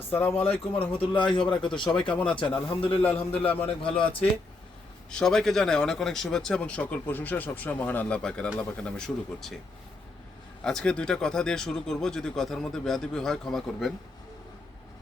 আসসালামু আলাইকুম রহমতুল্লাহ বারাকাত সবাই কেমন আছেন? আলহামদুলিল্লাহ আলহামদুলিল্লাহ, আমি অনেক ভালো আছি। সবাইকে জানাই অনেক অনেক শুভেচ্ছা এবং সকল প্রশংসা। সবসময় মহান আল্লাহ পাকের আল্লাহ পাকের নামে শুরু করছি। আজকে দুইটা কথা দিয়ে শুরু করব, যদি কথার মধ্যে বেয়াদবি হয়, ক্ষমা করবেন।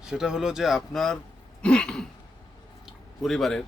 সেটা হলো যে আপনার পরিবারের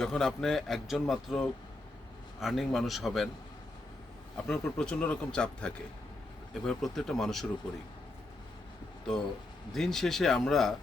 যখন আপনি একজন মাত্র আর্নিং মানুষ হবেন, আপনার উপর প্রচণ্ড রকম চাপ থাকে। এভাবে প্রত্যেকটা মানুষের উপরই। তো দিন শেষে আমরা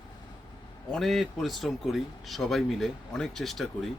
অনেক পরিশ্রম করি, সবাই মিলে অনেক চেষ্টা করি।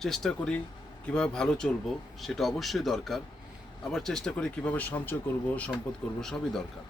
চেষ্টা করি কীভাবে ভালো চলবো, সেটা অবশ্যই দরকার। আবার চেষ্টা করি কীভাবে সঞ্চয় করব, সম্পদ করব, সবই দরকার।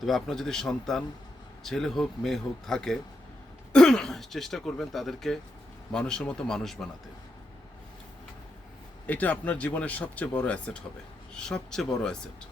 তবে আপনার যদি সন্তান, ছেলে হোক, মেয়ে হোক থাকে, চেষ্টা করবেন তাদেরকে মানুষের মতো মানুষ বানাতে। এটা আপনার জীবনের সবচেয়ে বড় অ্যাসেট হবে। সবচেয়ে বড় অ্যাসেট।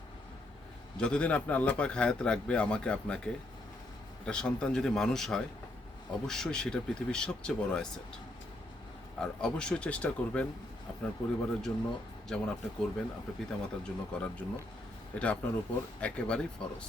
যতদিন আপনি আল্লাহ পাক হায়াত রাখবে আমাকে, আপনাকে একটা সন্তান যদি মানুষ হয়, অবশ্যই সেটা পৃথিবীর সবচেয়ে বড় অ্যাসেট আর অবশ্যই চেষ্টা করবেন আপনার পরিবারের জন্য, যেমন আপনি করবেন, আপনার পিতামাতার জন্য করার জন্য, এটা আপনার উপর একেবারেই ফরজ।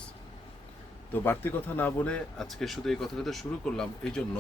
তো বাড়তি কথা না বলে আজকে শুধু এই কথাটা শুরু করলাম, এই জন্য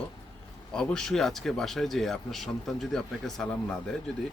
অবশ্যই আজকে বাসায় যে আপনার সন্তান যদি আপনাকে সালাম না দেয়, যদি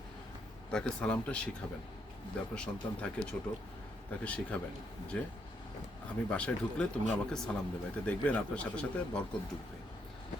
তাকে সালামটা শিখাবেন, যদি আপনার সন্তান থাকে ছোট, তাকে শিখাবেন যে আমি বাসায় ঢুকলে তোমরা আমাকে সালাম দেবে। এটা দেখবেন আপনার সাথে সাথে বরকত ঢুকবে।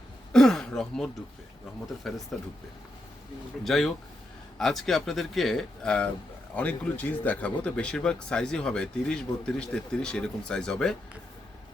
রহমত ঢুকবে, রহমতের ফেরেস্তা ঢুকবে। যাই হোক, আজকে আপনাদেরকে অনেকগুলো জিন্স দেখাবো। তো বেশিরভাগ সাইজই হবে তিরিশ, বত্রিশ, তেত্রিশ, এরকম সাইজ হবে।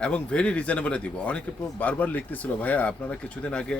এবং ভেরি রিজনেবলে দিব। অনেকে বারবার লিখতেছিল, ভাইয়া, আপনারা কিছুদিন আগে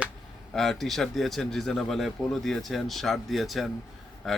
টি শার্ট দিয়েছেন রিজনেবলে পোলো দিয়েছেন শার্ট দিয়েছেন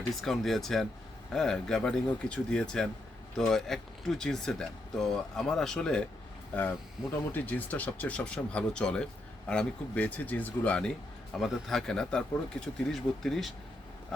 ডিসকাউন্ট দিয়েছেন হ্যাঁ গ্যাবার্ডিংও কিছু দিয়েছেন। তো একটু জিন্সে দেন। তো আমার আসলে মোটামুটি জিন্সটা সবচেয়ে সবসময় ভালো চলে। আর আমি খুব বেছে জিন্সগুলো আনি আমাদের থাকে না। তারপরেও কিছু তিরিশ বত্রিশ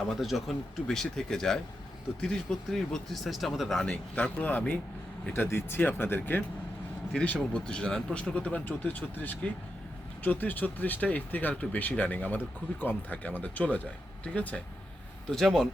আমাদের যখন একটু বেশি থেকে যায় তো তিরিশ বত্রিশ বত্রিশ সাইজটা আমাদের রানিং তারপরেও আমি এটা দিচ্ছি আপনাদেরকে তিরিশ এবং বত্রিশ জানান। প্রশ্ন করতে পারেন চৌত্রিশ ছত্রিশ কি? চৌত্রিশ ছত্রিশটা এর থেকে আর একটু বেশি রানিং আমাদের খুবই কম থাকে আমাদের চলে যায়। ঠিক আছে? তো যেমন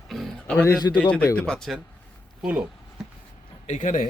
আমাদের দেখতে পাচ্ছেন পোলো এইখানে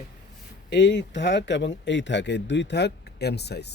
এই থাক এবং এই থাক, এই দুই থাক, এম সাইজ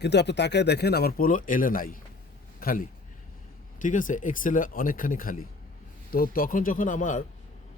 কিন্তু আপনি তাকায় দেখেন আমার পোলো এলে নাই, খালি। ঠিক আছে? এক্সেলে অনেকখানি খালি। তো তখন যখন আমার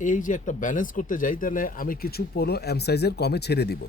এই যে একটা ব্যালেন্স করতে যাই, তাহলে আমি কিছু পোলো এম সাইজের কমে ছেড়ে দিব।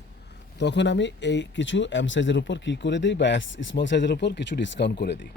তখন আমি এই কিছু এম সাইজের উপর কি করে দিই বা স্মল সাইজের উপর কিছু ডিসকাউন্ট করে দিই।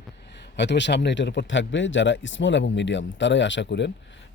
হয়তো সামনে এটার উপর থাকবে, যারা স্মল এবং মিডিয়াম তারাই আশা করেন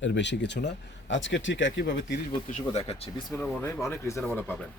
এর বেশি কিছু না। আজকে ঠিক একইভাবে তিরিশ বত্রিশ উপর দেখাচ্ছি বিসমিল্লাহ মনে অনেক রিজনেবল পাবেন।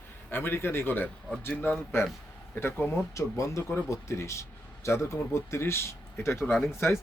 আমেরিকান ইগলের অরিজিনাল প্যান্ট এটা কোমর, চোখ বন্ধ করে বত্রিশ। যাদের কোমর বত্রিশ, এটা একটা রানিং সাইজ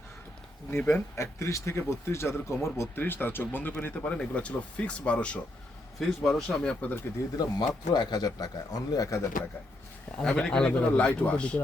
নেবেন। একত্রিশ থেকে বত্রিশ যাদের কোমর বত্রিশ, তারা চোখ বন্ধ করে নিতে পারেন। এগুলো ছিল ফিক্স বারোশো। ফিক্স বারোশো আমি আপনাদেরকে দিয়ে দিলাম মাত্র এক হাজার টাকায় অনলি এক হাজার টাকায়। আমেরিকান এগুলো লাইট ওয়াশ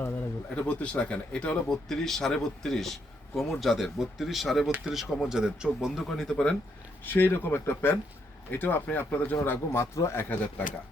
এটা বত্রিশ রাখেন। এটা হলো বত্রিশ সাড়ে বত্রিশ কোমর যাদের। বত্রিশ সাড়ে বত্রিশ কোমর যাদের। চোখ বন্ধ করে নিতে পারেন। সেই রকম একটা প্যান্ট। এটাও আপনি আপনাদের জন্য রাখব মাত্র এক হাজার টাকা।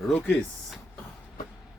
রকিস।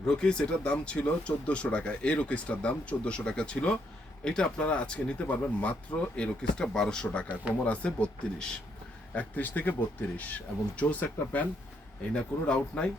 রকিস এটার দাম ছিল চোদ্দোশো টাকা। এই রকিসটার দাম চোদ্দোশো টাকা ছিল। এটা আপনারা আজকে নিতে পারবেন মাত্র এই রকিসটা বারোশো টাকা। কোমর আছে বত্রিশ। একত্রিশ থেকে বত্রিশ। এবং চোস একটা প্যান্ট। এই না কোনো ডাউট নাই।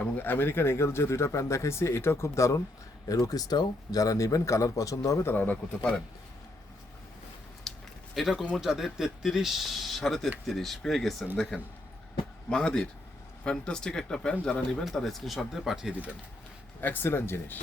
এবং আমেরিকান এগেল যে দুইটা প্যান্ট দেখাইছি এটাও খুব দারুণ। এই রকিসটাও যারা নেবেন কালার পছন্দ হবে তারা অর্ডার করতে পারেন। এটা কোমর যাদের তেত্রিশ সাড়ে তেত্রিশ পেয়ে গেছেন দেখেন। মাহাদির ফ্যান্টাস্টিক একটা প্যান্ট যারা নেবেন তারা স্ক্রিনশট দিয়ে পাঠিয়ে দিবেন। এক্সেলেন্ট জিনিস।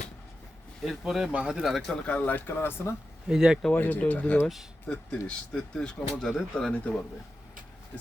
এরপরে মাহাদির আরেকটা কালার লাইট কালার আছে না? এই যে একটা ওয়াশ এটা, হ্যাঁ। ওয়াশ তেত্রিশ তেত্রিশ কমর যাদের তারা নিতে পারবে।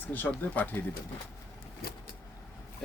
স্ক্রিনশট দিয়ে পাঠিয়ে দিবেন।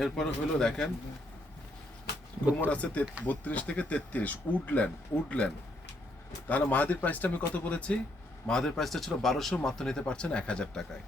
এরপরে হলো দেখেন কোমর আছে বত্রিশ থেকে তেত্রিশ। Woodland Woodland. তাহলে মাহাদির প্রাইসটা আমি কত বলেছি? মাহাদির প্রাইসটা ছিল বারোশো মাত্র নিতে পারছেন এক হাজার টাকায়।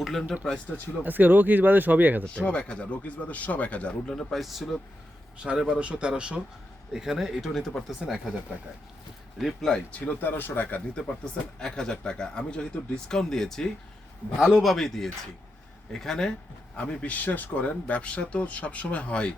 উডল্যান্ডের প্রাইসটা ছিল আজকে রোকিস বাদে সবই এক হাজার সব এক হাজার রকিস বাদের সব এক হাজার। উডল্যান্ডের প্রাইস ছিল সাড়ে বারোশো তেরোশো। এখানে এটাও নিতে পারতেছেন এক হাজার টাকায়। রিপ্লাই ছিল তেরোশো টাকা নিতে পারতেছেন এক হাজার টাকা। আমি যেহেতু ডিসকাউন্ট দিয়েছি ভালোভাবেই দিয়েছি। এখানে আমি বিশ্বাস করেন ব্যবসা তো সবসময় হয়।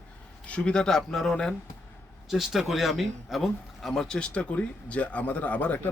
সুবিধাটা আপনারাও নেন। চেষ্টা করি আমি এবং আমার চেষ্টা করি যে আমাদের আবার একটা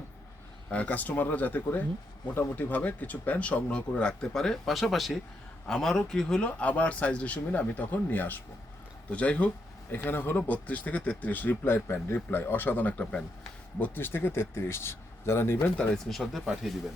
কাস্টমাররা যাতে করে মোটামুটি ভাবে কিছু প্যান্ট সংগ্রহ করে রাখতে পারে। পাশাপাশি আমারও কি হলো আবার সাইজ রেশু মিলে আমি তখন নিয়ে আসব। তো যাই হোক এখানে হলো বত্রিশ থেকে তেত্রিশ রিপ্লাই প্যান রিপ্লাই অসাধারণ একটা প্যান্ট বত্রিশ থেকে তেত্রিশ যারা নেবেন তারা স্ক্রিনশট দিয়ে পাঠিয়ে দিবেন।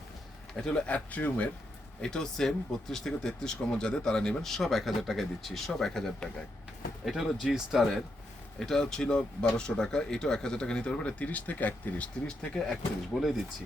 এটা হলো অ্যাট্রিউমের এটাও সেম বত্রিশ থেকে তেত্রিশ কমন যাদের তারা নেবেন সব এক হাজার টাকায় দিচ্ছি সব এক হাজার টাকায়। এটা হলো জি স্টারের এটা ছিল বারোশো টাকা এটাও এক হাজার টাকা নিতে পারবে এটা তিরিশ থেকে একত্রিশ তিরিশ থেকে একত্রিশ বলে দিচ্ছি।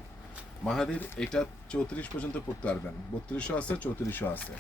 মাহাদির এটা চৌত্রিশ পর্যন্ত পড়তে পারবেন বত্রিশশো আছে চৌত্রিশশো আছে।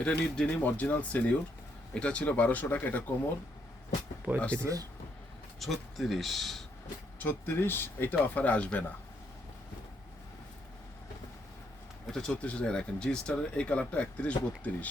এটা নিট ডেনিম অরিজিনাল সেলিউর এটা ছিল বারোশো টাকা এটা কোমর আসছে ছত্রিশ ছত্রিশ এটা অফারে আসবে না। এটা ছত্রিশ হাজার রাখেন জি স্টারের এই কালারটা একত্রিশ বত্রিশ।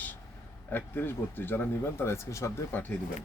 একত্রিশ, বত্রিশ। যারা নেবেন, তারা স্ক্রিনশট দিয়ে পাঠিয়ে দিবেন।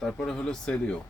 তারপরে হলো সেলিও।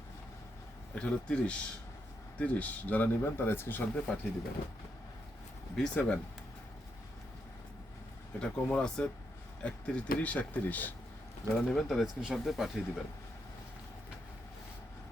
এটা হলো তিরিশ। তিরিশ। যারা নেবেন, তারা স্ক্রিনশট দিয়ে পাঠিয়ে দিবেন। V seven. এটা কোমর আছে, একত্রিশ, তিরিশ, একত্রিশ। যারা নেবেন, তারা স্ক্রিনশট দিয়ে পাঠিয়ে দিবেন।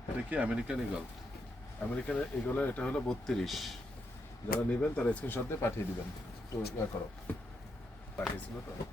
এটা কি আমেরিকান ইগল আমেরিকান ইগলের এটা হলো বত্রিশ। যারা নেবেন, তারা স্ক্রিনশট দিয়ে পাঠিয়ে দিবেন। তো ইয়া করো। পাঠিয়েছিল তো?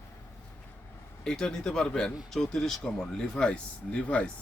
এইটা নিতে পারবেন চৌত্রিশ কমন লিভাইস লিভাইস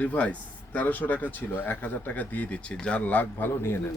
লিভাইস তেরোশো টাকা ছিল এক হাজার টাকা দিয়ে দিচ্ছি। যার লাখ ভালো নিয়ে নেন।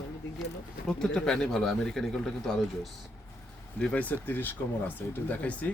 প্রত্যেকটা প্যানই ভালো আমেরিকান ইগলটা কিন্তু আরও জোস। লিভাইসের তিরিশ কমন আছে এটা দেখাইছি।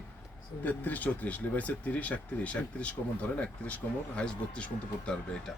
তেত্রিশ চৌত্রিশ লিভাইসের তিরিশ একত্রিশ একত্রিশ কমন ধরেন একত্রিশ কমন হাইস বত্রিশ পর্যন্ত পড়তে পারবে এটা।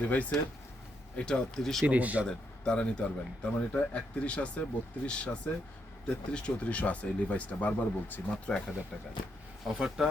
লিভাইসের এটা তিরিশ কমন যাদের তারা নিতে পারবেন। তার মানে এটা একত্রিশ আছে বত্রিশ আছে তেত্রিশ চৌত্রিশও আছে, এই লিভাইসটা বারবার বলছি, মাত্র এক হাজার টাকা। অফারটা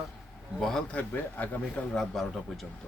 বহাল থাকবে আগামীকাল রাত বারোটা পর্যন্ত।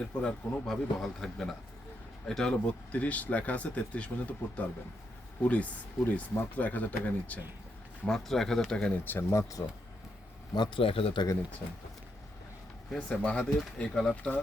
এরপর আর কোনোভাবেই বহাল থাকবে না। এটা হলো বত্রিশ লেখা আছে, তেত্রিশ পর্যন্ত পড়তে পারবেন। পুলিশ পুলিশ, মাত্র এক হাজার টাকা নিচ্ছেন। মাত্র এক হাজার টাকা নিচ্ছেন, মাত্র। মাত্র এক হাজার টাকা নিচ্ছেন। ঠিক আছে মাহাদের এই কালারটা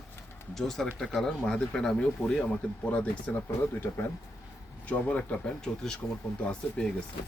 জোস আর একটা কালার। মাহাদের প্যান্ট আমিও পরি, আমাকে পরা দেখছেন আপনারা, দুইটা প্যান্ট। জবর একটা প্যান্ট, চৌত্রিশ কমর পর্যন্ত আছে, পেয়ে গেছেন।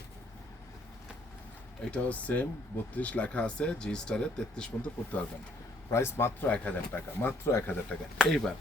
এটাও সেম বত্রিশ লেখা আছে জি স্টারে তেত্রিশ পর্যন্ত পড়তে পারবেন। প্রাইস মাত্র এক হাজার টাকা মাত্র এক হাজার টাকা। এইবার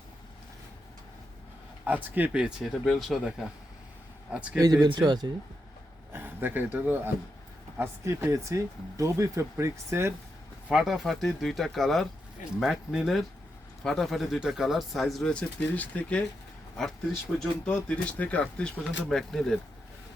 আজকে পেয়েছি এটা বেলশো দেখা। আজকে এই যে বেঞ্চও আছে। দেখা এটা তো আজকে পেয়েছি ডোবি ফেব্রিক্সের ফাটাফাটি দুইটা কালার ম্যাট নীলের ফাটাফাটি দুইটা কালার সাইজ রয়েছে তিরিশ থেকে আটত্রিশ পর্যন্ত তিরিশ থেকে আটত্রিশ পর্যন্ত ম্যাকনিলের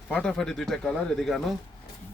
ফাটাফাটি দুইটা কালার এদিকে আনো।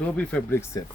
ডোবি ফেব্রিক্সের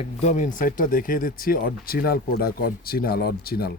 একদম ইনসাইডটা দেখিয়ে দিচ্ছি অরিজিনাল প্রোডাক্ট অরিজিনাল অরিজিনাল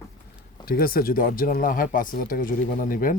ঠিক আছে? যদি অরিজিনাল না হয়, পাঁচ হাজার টাকা জরিমানা নেবেন।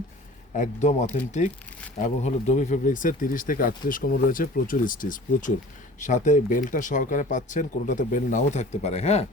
একদম অথেন্টিক এবং হলো ডোবি ফেব্রিক্সের তিরিশ থেকে আটত্রিশ কমন রয়েছে, প্রচুর স্টিচ প্রচুর। সাথে বেলটা সহকারে পাচ্ছেন, কোনোটাতে বেল নাও থাকতে পারে হ্যাঁ?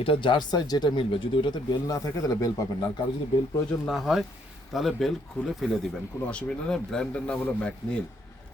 এটা যার সাইজ যেটা মিলবে। যদি ওটাতে বেল না থাকে, তাহলে বেল পাবেন না। আর কারও যদি বেল প্রয়োজন না হয়, তাহলে বেল খুলে ফেলে দিবেন। কোনো অসুবিধা নেই। ব্র্যান্ডের নাম হলো ম্যাকনিল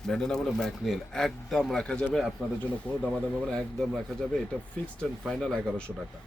ব্র্যান্ডের নাম হলো ম্যাকনিল একদম রাখা যাবে। আপনাদের জন্য কোনো দামাদামি হবে না, একদম রাখা যাবে। এটা ফিক্সড অ্যান্ড ফাইনাল এগারোশো টাকা।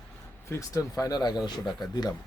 ফিক্সড অ্যান্ড ফাইনাল এগারোশো টাকা, দিলাম।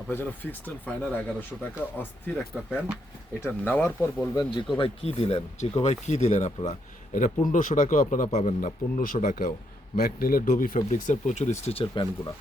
আপনার জন্য ফিক্সড অ্যান্ড ফাইনাল এগারোশো টাকা, অস্থির একটা প্যান্ট এটা নেওয়ার পর বলবেন, জিকো ভাই, কি দিলেন? জিকো ভাই, কি দিলেন আপনারা? এটা পনেরোশো টাকাও আপনারা পাবেন না, পনেরোশো টাকাও। ম্যাকনিলের ডোবি ফেব্রিক্সের প্রচুর স্টিচের প্যান্টগুলো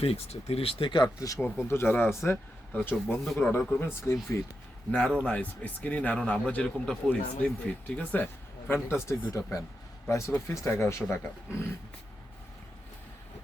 ফিক্সড তিরিশ থেকে আটত্রিশ পর্যন্ত যারা আছে, তারা চোখ বন্ধ করে অর্ডার করবেন slim fit narrow nice skinny narrow না আমরা যেরকমটা পরি স্লিম ফিট ঠিক আছে? ফ্যান্টাস্টিক দুইটা প্যান্ট প্রাইস হলো ফিক্সড এগারোশো টাকা।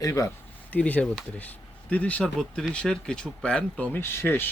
এইবার তিরিশ আর বত্রিশ। তিরিশ আর বত্রিশের কিছু প্যান্ট টমি শেষ।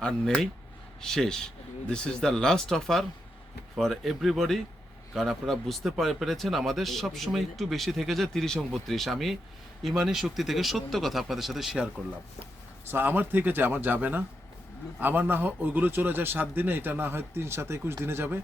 আর নেই শেষ। This is the last offer for everybody কারণ আপনারা বুঝতে পারে পেরেছেন আমাদের সবসময় একটু বেশি থেকে যায় তিরিশ এবং বত্রিশ। আমি ইমানি শক্তি থেকে সত্য কথা আপনাদের সাথে শেয়ার করলাম। সো আমার থেকে যে আমার যাবে না। আমার না হয় ওইগুলো চলে যায় সাত দিনে, এটা না হয় তিন সাত একুশ দিনে যাবে।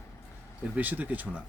এর বেশি তো কিছু না।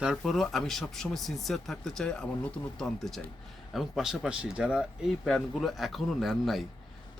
তারপরও আমি সবসময় সিনসিয়ার থাকতে চাই, আমার নতুনত্ব আনতে চাই। এবং পাশাপাশি যারা এই প্যান্টগুলো এখনও নেন নাই,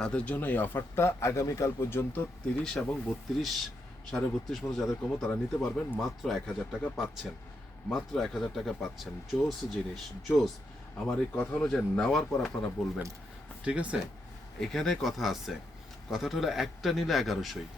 তাদের জন্য এই অফারটা আগামীকাল পর্যন্ত তিরিশ এবং বত্রিশ, সাড়ে বত্রিশ মতো যাদের কমো তারা নিতে পারবেন। মাত্র এক হাজার টাকা পাচ্ছেন। মাত্র এক হাজার টাকা পাচ্ছেন। জোস জিনিস, জোস। আমার এই কথা অনুযায়ী নেওয়ার পর আপনারা বলবেন, ঠিক আছে, এখানে কথা আছে। কথাটা হলো একটা নিলে এগারোশোই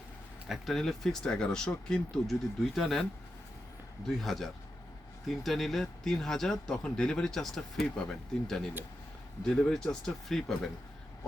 একটা নিলে ফিক্সড এগারোশো কিন্তু যদি দুইটা নেন দুই হাজার। তিনটা নিলে তিন হাজার তখন ডেলিভারি চার্জটা ফ্রি পাবেন তিনটা নিলে। ডেলিভারি চার্জটা ফ্রি পাবেন।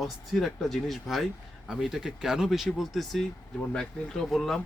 অস্থির একটা জিনিস ভাই আমি এটাকে কেন বেশি বলতেছি? যেমন ম্যাকনিলটাও বললাম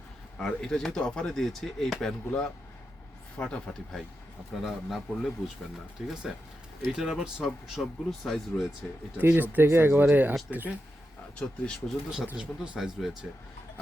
আর এটা যেহেতু অফারে দিয়েছি এই প্যান্টগুলা ফাটাফাটি ভাই আপনারা না পড়লে বুঝবেন না ঠিক আছে? এইটার আবার সব সবগুলো সাইজ রয়েছে এটা 30 থেকে একেবারে রয়েছে, 30 থেকে ছত্রিশ পর্যন্ত সাতত্রিশ পর্যন্ত সাইজ রয়েছে।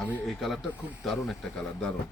আমি এই কালারটা খুব দারুণ একটা কালার দারুণ।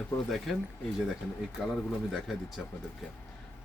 এরপরে দেখেন এই যে দেখেন এই কালারগুলো আমি দেখাই দিচ্ছি আপনাদেরকে।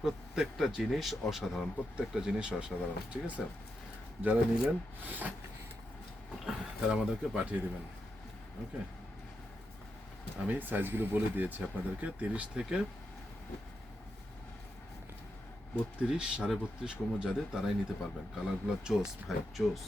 প্রত্যেকটা জিনিস অসাধারণ প্রত্যেকটা জিনিস অসাধারণ ঠিক আছে? যারা নেবেন তারা আমাদেরকে পাঠিয়ে দেবেন। ওকে? আমি সাইজগুলো বলে দিয়েছি আপনাদেরকে তিরিশ থেকে বত্রিশ সাড়ে বত্রিশ কোমর যাদের তারাই নিতে পারবেন। কালারগুলো চোস ভাই চোস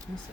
ঠিক আছে?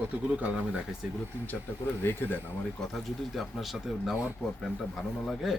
কতগুলো কালার আমি দেখাইছি, এগুলো তিন চারটা করে রেখে দেন। আমার এই কথা যদি আপনার সাথে নেওয়ার পর প্যান্টটা ভালো না লাগে,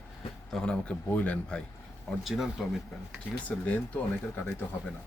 তখন আমাকে বইলেন ভাই। অরিজিনাল টমিট প্যান্ট ঠিক আছে? লেন তো অনেকের কাটাইতে হবে না।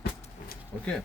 ওকে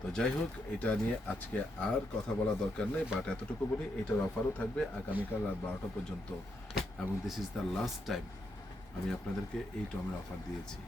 তো যাই হোক, এটা নিয়ে আজকে আর কথা বলা দরকার নেই বাট এতটুকু বলি, এটার অফারও থাকবে আগামীকাল রাত বারোটা পর্যন্ত। এবং this is the last time আমি আপনাদেরকে এই টমের অফার দিয়েছি।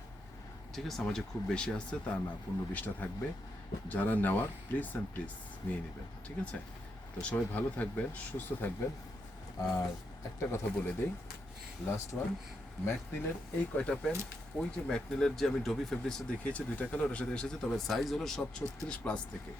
ঠিক আছে? আমার যে খুব বেশি আসছে তা না পনেরো বিশটা থাকবে। যারা নেওয়ার প্লিজ অ্যান্ড প্লিজ নিয়ে নেবেন ঠিক আছে? তো সবাই ভালো থাকবেন সুস্থ থাকবেন। আর একটা কথা বলে দেই লাস্ট ওয়ান ম্যাকনিলের এই কয়টা পেন ওই যে ম্যাকনিলের যে আমি ডবি ফেব্রিক্সটা দেখিয়েছি দুইটা কালার ওটার সাথে এসেছে তবে সাইজ হলো সব ছত্রিশ প্লাস থেকে।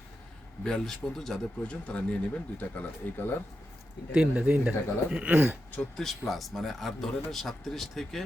বিয়াল্লিশ পর্যন্ত যাদের প্রয়োজন তারা নিয়ে নেবেন দুইটা কালার এই কালার তিনটা তিনটা। কালার ছত্রিশ প্লাস মানে আর ধরে নেন সাতত্রিশ থেকে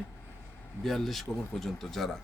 বিয়াল্লিশ কোমর পর্যন্ত যারা।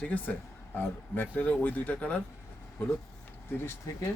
ঠিক আছে? আর ম্যাকনের ওই দুইটা কালার হলো তিরিশ থেকে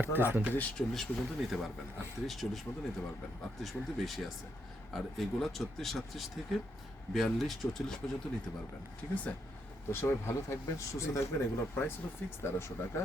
আপনারা আটত্রিশ চল্লিশ পর্যন্ত নিতে পারবেন। আটত্রিশ চল্লিশ পর্যন্ত নিতে পারবেন। আটত্রিশ পর্যন্ত বেশি আছে। আর এগুলা ছত্রিশ সাতত্রিশ থেকে বিয়াল্লিশ চৌচল্লিশ পর্যন্ত নিতে পারবেন। ঠিক আছে? তো সবাই ভালো থাকবেন সুস্থ থাকবেন। এগুলোর প্রাইস হলো ফিক্স তেরোশো টাকা।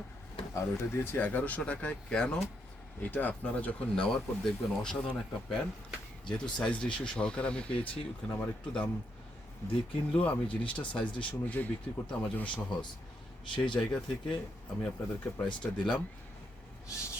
আর ওটা দিয়েছি এগারোশো টাকায়। কেন? এটা আপনারা যখন নেওয়ার পর দেখবেন অসাধারণ একটা প্যান্ট যেহেতু সাইজ রেশিও সহকারে আমি পেয়েছি ওখানে আমার একটু দাম দিয়ে কিনলেও আমি জিনিসটা সাইজ রেশিও অনুযায়ী বিক্রি করতে আমার জন্য সহজ। সেই জায়গা থেকে আমি আপনাদেরকে প্রাইসটা দিলাম।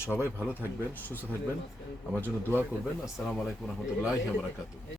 সবাই ভালো থাকবেন, সুস্থ থাকবেন। আমার জন্য দোয়া করবেন। আসসালামু আলাইকুম রহমতুল্লাহ